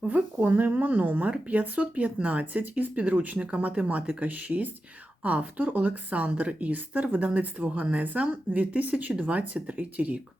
Виконуємо номер 515 із підручника Математика 6, автор Олександр Істер, видавництво Ганеза, 2023 рік.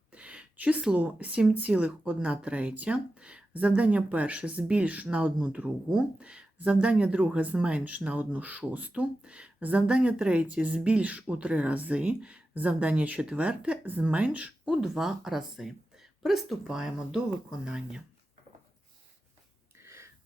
Число 7,1 третя. Завдання перше збільш на 1 другу. Завдання друге зменш на 1 шосту. Завдання третє збільш у 3 рази. Завдання четверте зменш у 2 рази. Приступаємо до виконання.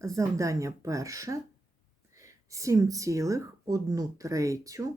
Завдання перше. 7,1 третю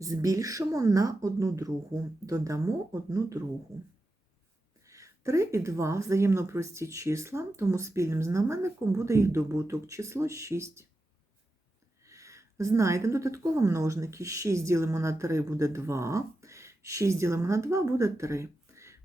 збільшимо на 1 другу. Додамо 1 другу. 3 і 2 взаємно прості числа, тому спільним знаменником буде їх добуток, число 6. Знайдемо додатково множники. 6 ділимо на 3 буде 2, 6 ділимо на 2 буде 3.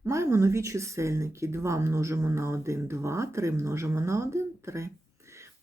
Маємо нові чисельники. 2 множимо на 1, 2, 3 множимо на 1, 3.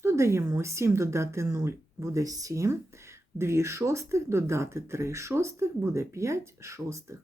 Додаємо 7 додати 0 буде 7, 2 шостих додати 3 шостих буде 5 шостих.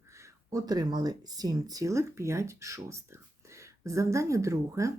Отримали 7,5 шостих. Завдання друге.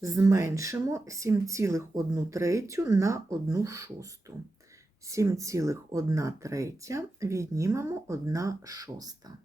Зменшимо 7,1 третю на 1 шосту. 7,1 третя віднімемо 1 шоста.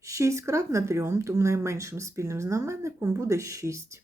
6 крат на 3, тому найменшим спільним знаменником буде 6.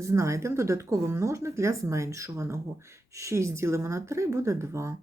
Знайдемо додатковий множник для зменшуваного. 6 ділимо на 3 буде 2.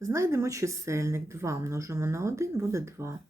Знайдемо чисельник 2 множимо на 1 буде 2.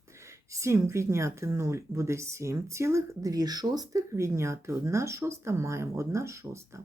7 відняти 0 буде 7 цілих, 2 шостих відняти 1 шоста маємо 1 шоста.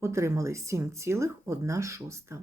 Отримали 7 цілих 1 шоста.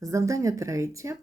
Завдання третє.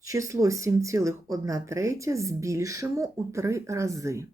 Число 7,1 третя збільшимо у 3 рази.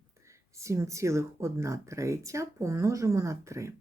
7,1 третя помножимо на 3.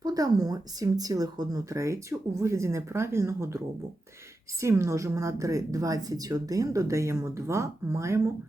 Подамо 7,1 третю у вигляді неправильного дробу. 7 множимо на 3 21, додаємо 2, маємо,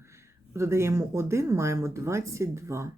додаємо 1, маємо 22.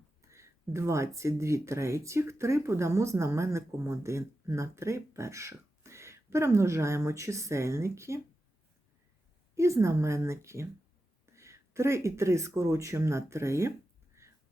22 третіх, 3 подамо знаменником 1 на 3 перших. Перемножаємо чисельники і знаменники. 3 і 3 скорочуємо на 3.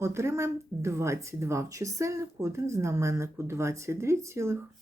Отримаємо 22 в чисельнику, 1 знаменнику 22 цілих.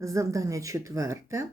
Завдання четверте.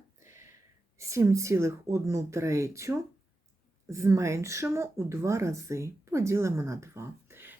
7,1 третю зменшимо у 2 рази. Поділимо на 2.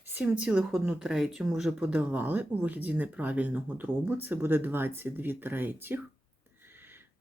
7,1 третю ми вже подавали у вигляді неправильного дробу. Це буде 22 третіх.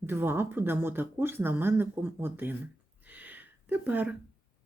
2 подамо також знаменником 1. Тепер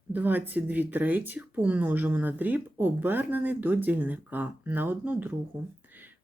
22 третіх помножимо на дріб, обернений до дільника на 1 другу.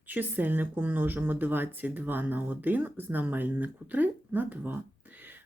В чисельнику множимо 22 на 1, знаменнику 3 на 2.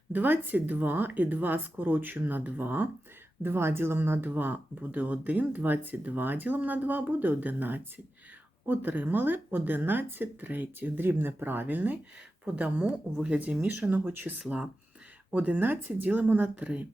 22 і 2 скорочуємо на 2. 2 ділимо на 2 буде 1, 22 ділимо на 2 буде 11. Отримали 11 третіх. Дріб неправильний подамо у вигляді мішаного числа. 11 ділимо на 3.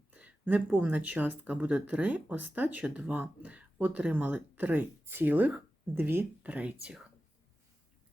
Неповна частка буде 3, остача 2. Отримали 3,2 третіх.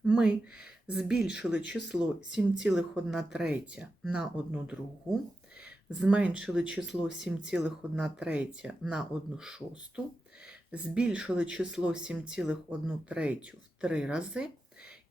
Ми збільшили число 7,1 третя на 1 другу, зменшили число 7,1 третя на 1 шосту, збільшили число 7,1 третю в 3 рази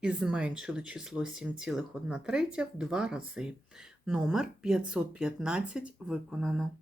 і зменшили число 7,1 третя в 2 рази. Номер 515 виконано.